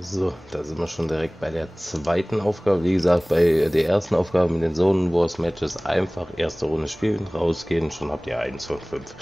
So, da sind wir schon direkt bei der zweiten Aufgabe. Wie gesagt, bei der ersten Aufgabe mit den Zone Wars Matches einfach erste Runde spielen, rausgehen, schon habt ihr 1 von 5.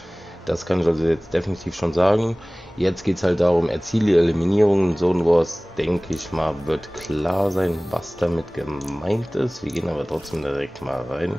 Das kann ich also jetzt definitiv schon sagen. Jetzt geht es halt darum, erziele Eliminierungen. Zone Wars, denke ich mal, wird klar sein, was damit gemeint ist. Wir gehen aber trotzdem direkt mal rein.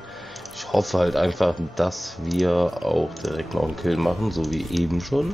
Ich hoffe halt einfach, dass wir auch direkt noch einen Kill machen, so wie eben schon.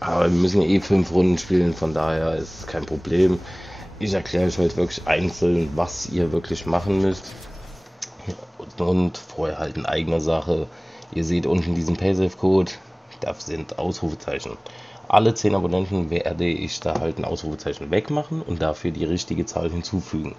Aber wir müssen ja eh fünf Runden spielen, von daher ist es kein Problem. Ich erkläre euch halt wirklich einzeln, was ihr wirklich machen müsst. Und vorher halt in eigener Sache. Ihr seht unten diesen Paysafe-Code, da sind Ausrufezeichen. Alle 10 Abonnenten werde ich da halt ein Ausrufezeichen wegmachen und dafür die richtige Zahl hinzufügen.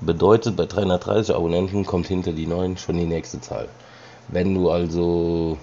Bedeutet, bei 330 Abonnenten kommt hinter die 9 schon die nächste Zahl. Wenn du also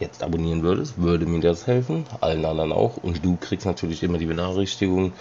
jetzt abonnieren würdest, würde mir das helfen, allen anderen auch. Und du kriegst natürlich immer die Benachrichtigung,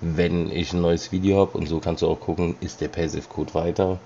wenn ich ein neues Video habe. Und so kannst du auch gucken, ist der Passive-Code weiter,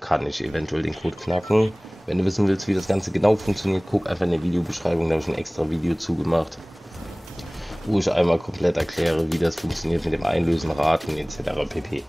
kann ich eventuell den Code knacken. Wenn du wissen willst, wie das Ganze genau funktioniert, guck einfach in der Videobeschreibung, da habe ich ein extra Video zugemacht, wo ich einmal komplett erkläre, wie das funktioniert mit dem Einlösen, Raten etc. pp.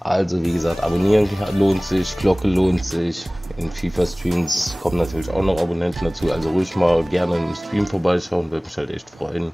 Also wie gesagt, abonnieren lohnt sich, Glocke lohnt sich. In FIFA Streams kommen natürlich auch noch Abonnenten dazu. Also ruhig mal gerne im Stream vorbeischauen, würde mich halt echt freuen.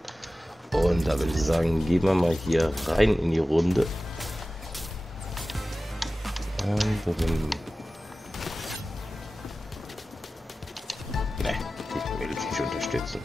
Und da würde ich sagen, gehen wir mal hier rein in die Runde. Ne, ich will dich nicht unterstützen.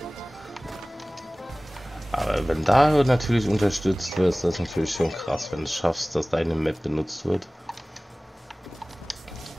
Aber wenn da natürlich unterstützt wird, ist das natürlich schon krass, wenn du es schaffst, dass deine Map benutzt wird.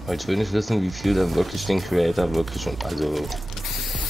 Weil ich will nicht wissen, wie viel dann wirklich den Creator wirklich und also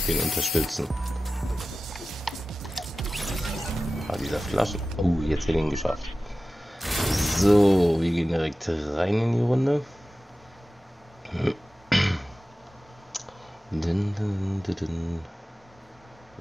den unterstützen. Ah, dieser Flasche. Oh, jetzt hätte ich ihn geschafft. So, wir gehen direkt rein in die Runde.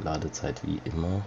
Ladezeit wie immer.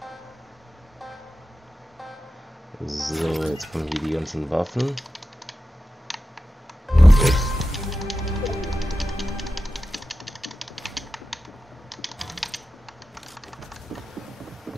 So, jetzt kommen hier die ganzen Waffen.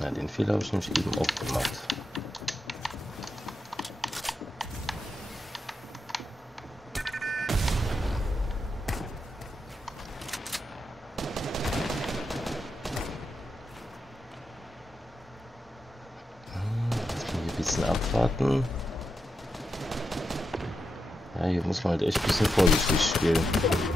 Na, den Fehler habe ich nämlich eben auch gemacht. Bisschen abwarten. Ja, hier muss man halt echt ein bisschen vorsichtig spielen.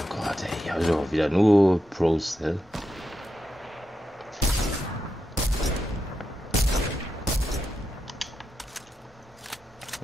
Oh Gott, ey, also wieder nur Pros, ne?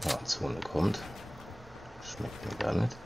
Ja, Zone kommt. Schmeckt mir gar nicht.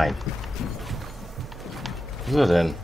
Nein. Er denn?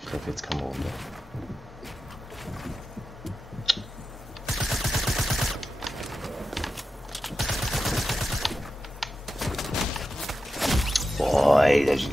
Ich glaube, jetzt kann man runter.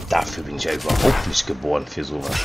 Dafür bin ich ja überhaupt nicht geboren für sowas.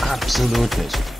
Absolut nicht.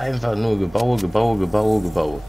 Einfach nur Gebaue, Gebaue, Gebaue, Gebaue.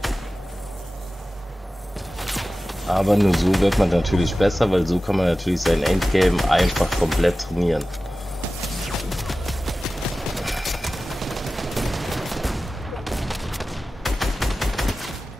Aber nur so wird man natürlich besser, weil so kann man natürlich sein Endgame einfach komplett trainieren.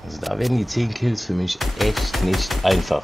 Also da werden die 10 Kills für mich echt nicht einfach.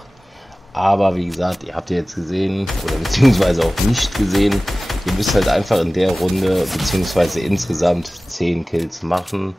Aber wie gesagt, ihr habt ja jetzt gesehen, oder beziehungsweise auch nicht gesehen, ihr müsst halt einfach in der Runde, beziehungsweise insgesamt 10 Kills machen.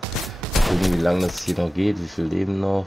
Gucken, wie lange das hier noch geht, wie viel Leben noch.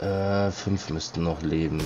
Äh, 5 müssten noch leben.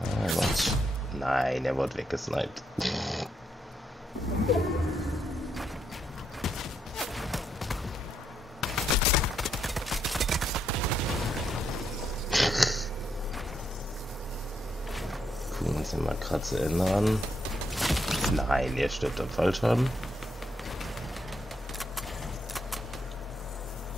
Ah, Nein, er wird weggesniped. Den mal Ende an. Nein, er stirbt am Fallschaden.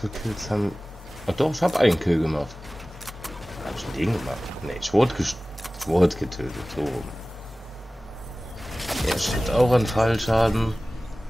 Viele Kills haben... Ach doch, ich habe einen Kill gemacht. Hab ich den gemacht? Ne, ich wurde, ich wurde getötet. So. Er stirbt auch an Fallschaden.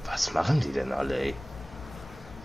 Was machen die denn alle, ey?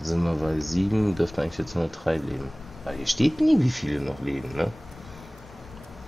Sind wir bei sieben, dürften eigentlich jetzt nur drei leben. Aber hier steht nie, wie viele noch leben, ne?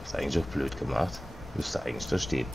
Ist eigentlich auch blöd gemacht. Müsste eigentlich da stehen.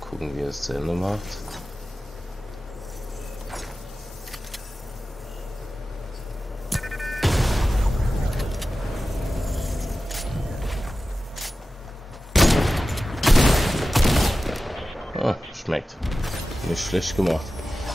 Gucken, wie er es zu Ende macht. Ah, schmeckt. Nicht schlecht gemacht.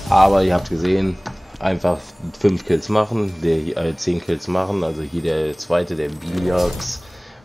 Aber ihr habt gesehen, einfach 5 Kills machen, der äh, 10 Kills machen. Also hier der zweite, der Biliax,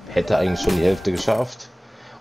hätte eigentlich schon die Hälfte geschafft.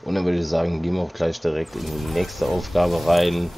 Und dann würde ich sagen, gehen wir auch gleich direkt in die nächste Aufgabe rein.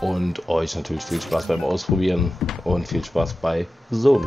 Und euch natürlich viel Spaß beim Ausprobieren und viel Spaß bei so.